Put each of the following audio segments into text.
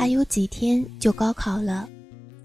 还有几天就高考了，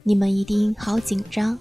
你们一定好紧张。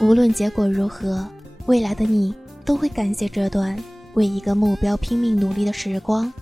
无论结果如何，未来的你都会感谢这段为一个目标拼命努力的时光。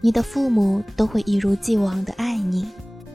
你的父母都会一如既往的爱你。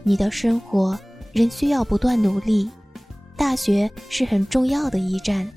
你的生活仍需要不断努力。大学是很重要的一站，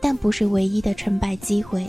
但不是唯一的成败机会。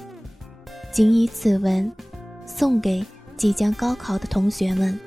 谨以此文，送给即将高考的同学们。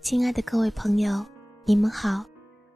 亲爱的各位朋友，你们好，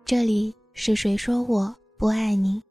这里是谁说我不爱你？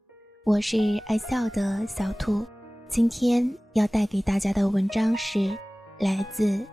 我是爱笑的小兔，今天要带给大家的文章是来自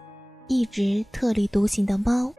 一直特立独行的猫。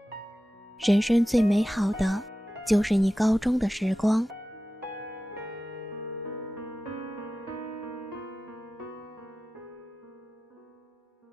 人生最美好的就是你高中的时光。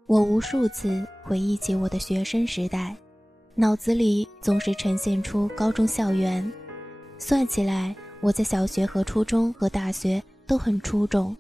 我无数次回忆起我的学生时代。脑子里总是呈现出高中校园，算起来，我在小学和初中和大学都很出众，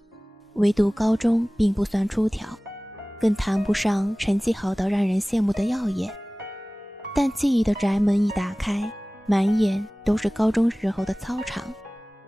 唯独高中并不算出挑，更谈不上成绩好到让人羡慕的耀眼。但记忆的宅门一打开，满眼都是高中时候的操场、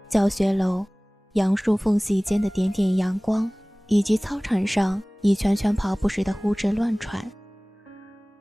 教学楼、杨树缝隙间的点点阳光，以及操场上一圈圈跑步时的呼哧乱喘。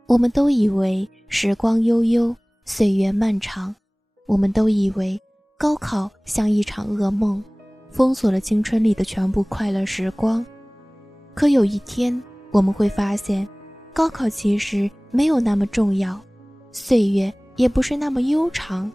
我们都以为时光悠悠，岁月漫长。我们都以为高考像一场噩梦，封锁了青春里的全部快乐时光。可有一天，我们会发现，高考其实没有那么重要，岁月也不是那么悠长。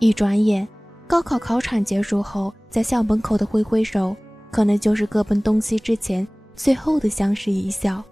一转眼，高考考场结束后，在校门口的挥挥手，可能就是各奔东西之前最后的相视一笑。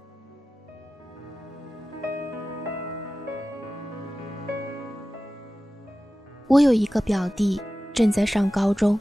我有一个表弟，正在上高中。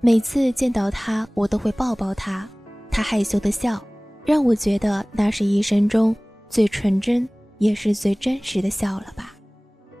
每次见到他，我都会抱抱他。他害羞的笑，让我觉得那是一生中最纯真，也是最真实的笑了吧。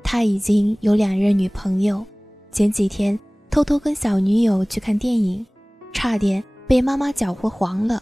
他已经有两任女朋友，前几天偷偷跟小女友去看电影，差点被妈妈搅和黄了。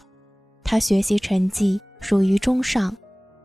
他学习成绩属于中上，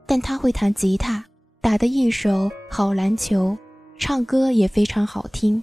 但他会弹吉他，打得一手好篮球。唱歌也非常好听，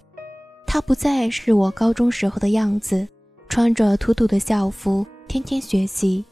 他不再是我高中时候的样子，穿着土土的校服，天天学习。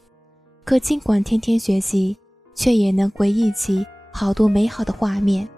可尽管天天学习，却也能回忆起好多美好的画面，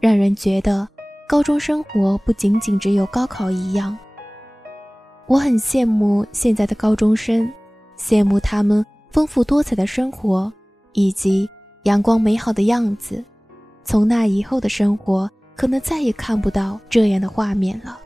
让人觉得高中生活不仅仅只有高考一样。我很羡慕现在的高中生，羡慕他们丰富多彩的生活，以及阳光美好的样子。从那以后的生活。可能再也看不到这样的画面了。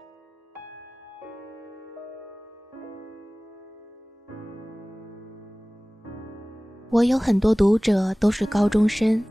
我有很多读者都是高中生，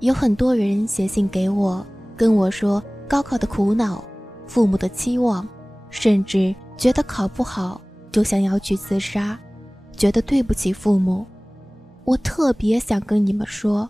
有很多人写信给我，跟我说高考的苦恼、父母的期望，甚至觉得考不好就想要去自杀，觉得对不起父母。我特别想跟你们说，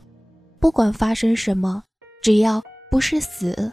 不管发生什么，只要。不是死，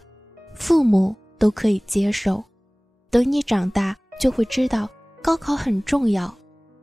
父母都可以接受。等你长大，就会知道高考很重要，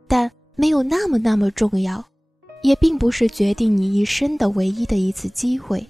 但没有那么那么重要，也并不是决定你一生的唯一的一次机会。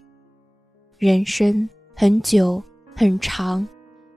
人生很久很长，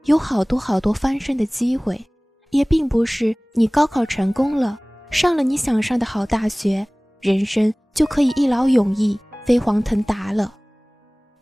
有好多好多翻身的机会，也并不是你高考成功了，上了你想上的好大学，人生就可以一劳永逸、飞黄腾达了。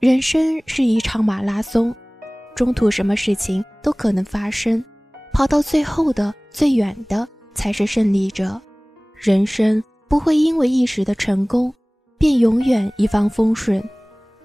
人生是一场马拉松，中途什么事情都可能发生，跑到最后的最远的才是胜利者。人生不会因为一时的成功，便永远一帆风顺，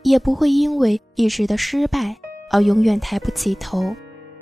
也不会因为一时的失败而永远抬不起头。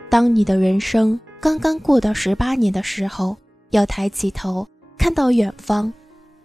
当你的人生刚刚过到十八年的时候，要抬起头，看到远方，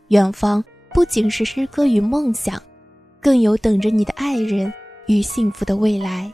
远方不仅是诗歌与梦想。更有等着你的爱人与幸福的未来，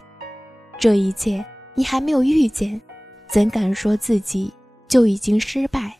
这一切你还没有遇见，怎敢说自己就已经失败？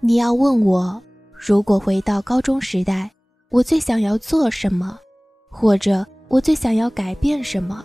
你要问我，如果回到高中时代，我最想要做什么，或者我最想要改变什么？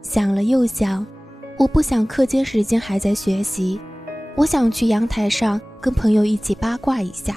想了又想，我不想课间时间还在学习，我想去阳台上跟朋友一起八卦一下。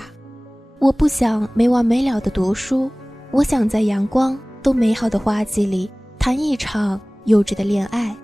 我不想没完没了的读书，我想在阳光都美好的花季里谈一场幼稚的恋爱。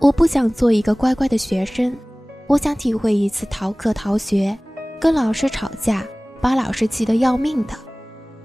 我不想做一个乖乖的学生，我想体会一次逃课逃学，跟老师吵架，把老师气得要命的。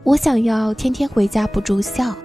我想要天天回家不住校，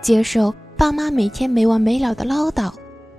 接受爸妈每天没完没了的唠叨，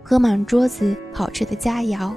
喝满桌子好吃的佳肴。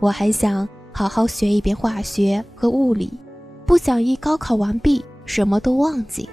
我还想好好学一遍化学和物理。不想一高考完毕什么都忘记，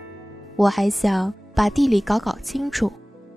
我还想把地理搞搞清楚，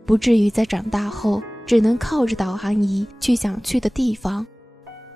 不至于在长大后只能靠着导航仪去想去的地方。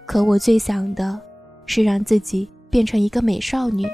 可我最想的，是让自己变成一个美少女，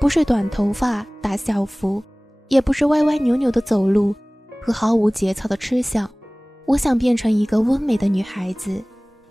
不是短头发打校服，也不是歪歪扭扭的走路和毫无节操的吃相。我想变成一个温美的女孩子，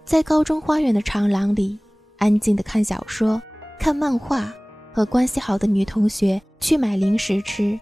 在高中花园的长廊里，安静的看小说、看漫画。和关系好的女同学去买零食吃，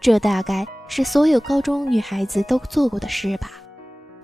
这大概是所有高中女孩子都做过的事吧。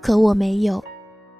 可我没有，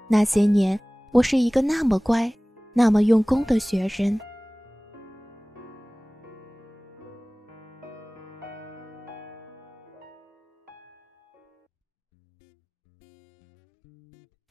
那些年我是一个那么乖、那么用功的学生。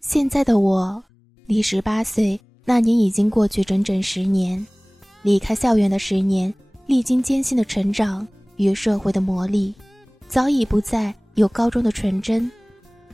现在的我，离十八岁那年已经过去整整十年。离开校园的十年，历经艰辛的成长与社会的磨砺，早已不再有高中的纯真。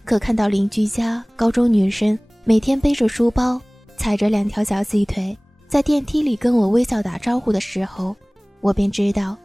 可看到邻居家高中女生每天背着书包，踩着两条小细腿，在电梯里跟我微笑打招呼的时候，我便知道，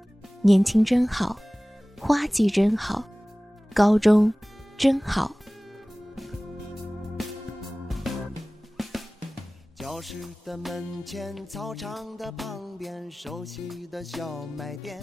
年轻真好，花季真好，高中真好。教室的门前，操场的旁边，熟悉的小卖店。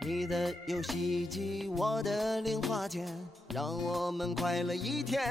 你的游戏机，我的零花钱，让我们快乐一天。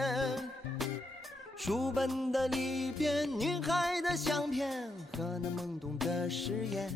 书本的里边，女孩的相片和那懵懂的誓言，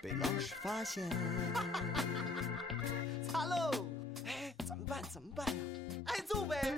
被老师发现。擦喽，哎，怎么办？怎么办呀？挨揍呗！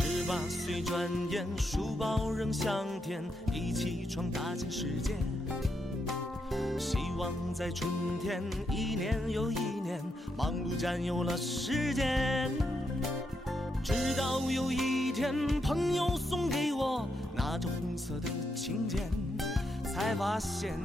十八岁转眼，书包扔向天，一起闯大千世界。希望在春天，一年又一年，忙碌占有了时间。直到有一天，朋友送给我那张红色的请柬，才发现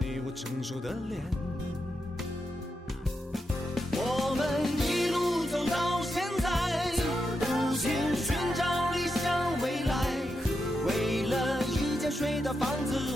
你我成熟的脸。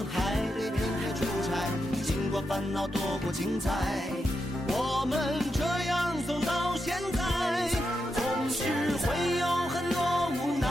房子还得天天出差，经过烦恼多过精彩，我们这样走到现在，总是会有很多无奈，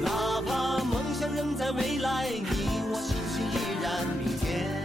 哪怕梦想仍在未来，你我心心依然明天。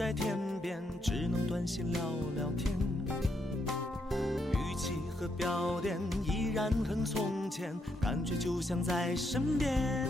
在天边，只能短信聊聊天。语气和表点依然很从前，感觉就像在身边。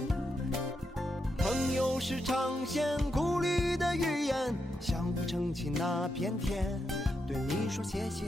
朋友是长线鼓励的语言，相互撑起那片天。对你说谢谢。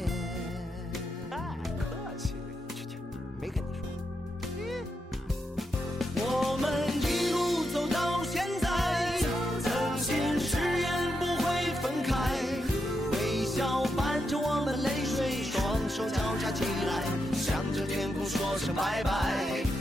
说声拜拜。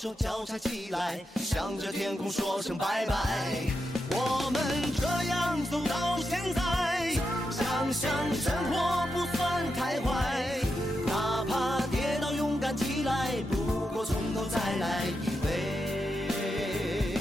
手交叉起来，向着天空说声拜拜。我们这样走到现在，想想生活不算太坏，哪怕跌倒勇敢起来，不过从头再来，因为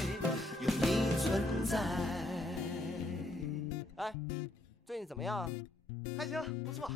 有你存在。哎，最近怎么样？还行，不错。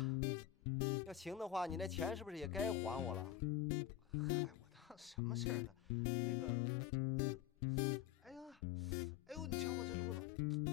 要行的话，你那钱是不是也该还我了？嗨，什么事儿呢？那个，哎呀，哎呦，你瞧我这路子，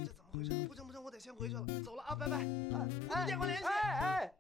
这怎么回事？不行不行，我得先回去了，走了啊，拜拜。哎电话联系哎哎。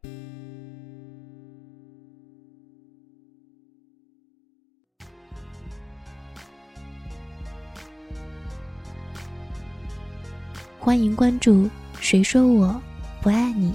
欢迎关注“谁说我不爱你”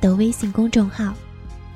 的微信公众号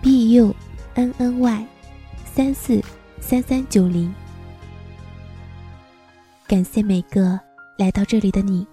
，b u n n y 三四三三九零。感谢每个来到这里的你，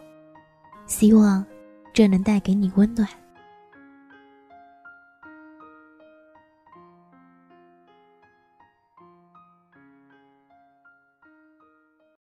希望这能带给你温暖。